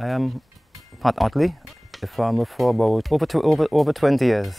I am Pat Otley, a farmer for about over, two, over, over 20 years.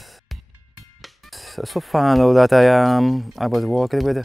So, so far now that I am, I was working with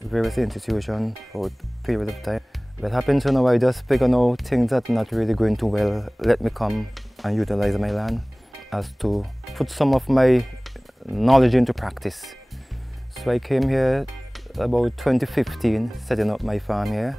various institutions for a period of time. But happens to know I just figure out things that not really going too well, let me come and utilize my land as to put some of my knowledge into practice. So I came here about 2015, setting up my farm here.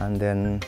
And then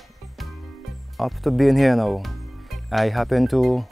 after being here now, I happened to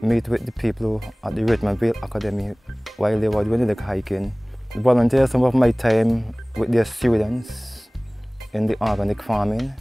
meet with the people at the Richmond Vale Academy while they were doing the hiking. Volunteer some of my time with their students in the organic farming.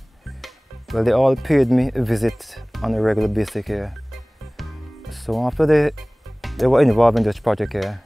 Well, they all paid me a visit on a regular basis here. So after they, they were involved in this project here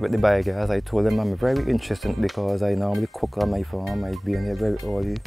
with the biogas, I told them I'm very interested because I normally cook on my farm. I've been here very early.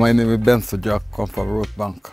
My name is Benson Jack, come from Rosebank.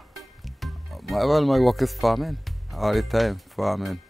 My, well, my work is farming, all the time, farming.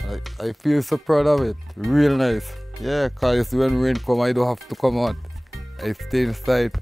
I, I feel so proud of it, real nice. Yeah, because when rain come, I don't have to come out. I stay inside,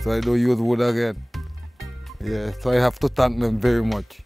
so I don't use wood again. Yeah, so I have to thank them very much.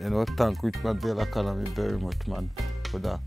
You know, thank Richmond Vale Academy very much, man, for that.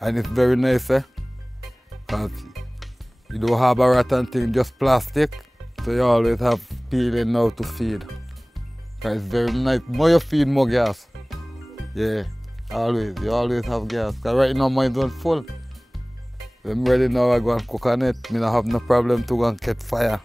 And it's very nice, eh? Because you don't have a rotten thing, just plastic. So you always have peeling now to feed. Cause it's very nice. More you feed, more gas. Yeah, always. You always have gas. Cause right now mine's on full. I'm ready now, I go and cook on it. I have no problem to go and catch fire.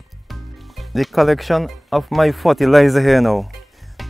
The collection of my fertilizer here now.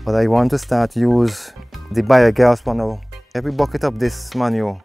But I want to start use the biogas one now. Every bucket of this manure,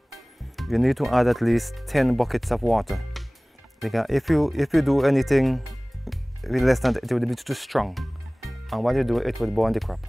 you need to add at least 10 buckets of water. Because if you if you do anything with less than it will be too strong. And when you do it will burn the crop.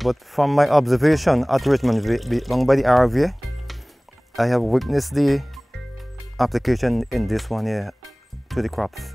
But from my observation at Richmond along by the RV, I have witnessed the application in this one here to the crops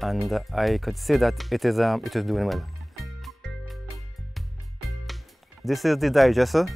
and I could see that it is um, it is doing well. This is the digester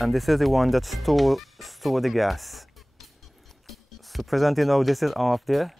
and this is the one that store store the gas. So presently now this is off there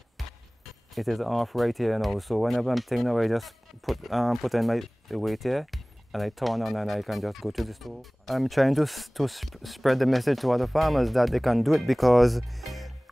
it is off right here now. So whenever I'm taking away, just put um, put in my weight here and I turn on and I can just go to the stove. I'm trying to, to sp spread the message to other farmers that they can do it because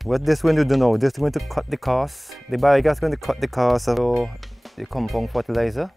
what this going to do now, this is going to cut the cost. The biogas going to cut the cost of the compound fertilizer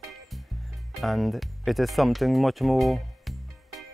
and it is something much more,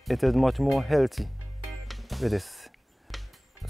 it is much more healthy with this.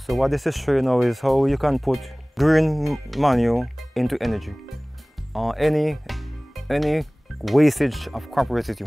So what this is showing now is how you can put green manure into energy or any any wastage of crop residue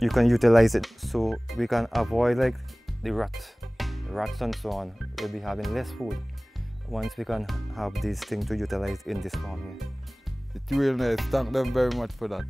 you can utilize it so we can avoid like the rat the rats and so on we'll be having less food once we can have these things to utilize in this farm here. It's really nice. Thank them very much for that.